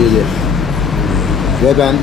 Ve ben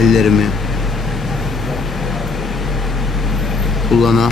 ellerimi kullana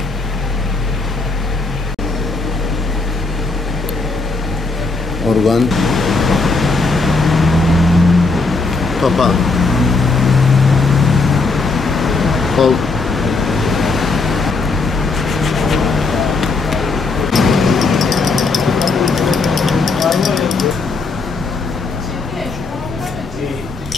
organ topa. Kol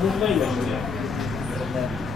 重くないんだよね。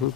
Угу.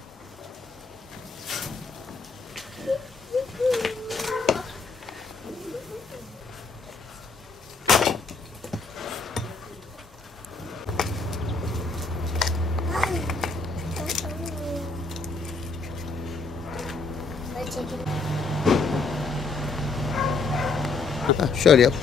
Все, леп.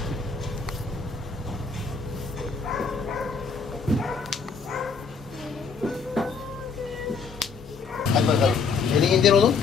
Hadi bakalım. Elini indir oğlum.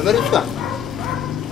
Ömer Özkan.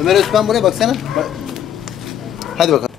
Ömer Özkan buraya baksana. Bak. Hadi bakalım.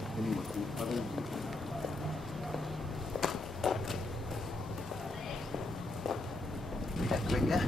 Bekle.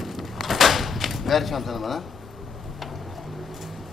Ver çantanı bana.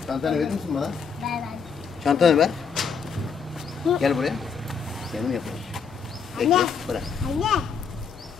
Çantanı verir misin bana? Ver ver. Çantanı ver. Gel buraya. Senin yapalım. Bekle. Anne. Bırak. Anne.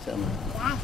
Bana. Gel.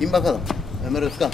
Bin bakalım. Ömer Özkan.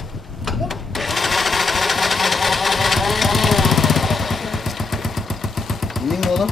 İndin mi oğlum?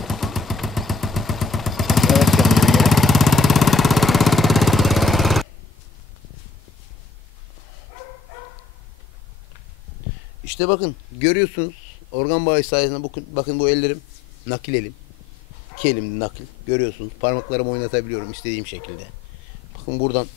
İşte bakın görüyorsunuz organ bağı sayesinde bakın, bakın bu ellerim nakil elim. İki elim nakil. Görüyorsunuz parmaklarımı oynatabiliyorum istediğim şekilde. Bakın buradan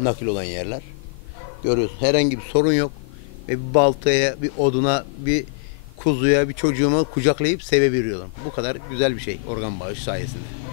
nakil olan yerler. Görüyorsun herhangi bir sorun yok. Ve bir baltaya, bir oduna, bir kuzuya, bir çocuğuma kucaklayıp sevebiliyorum. Bu kadar güzel bir şey organ bağışı sayesinde.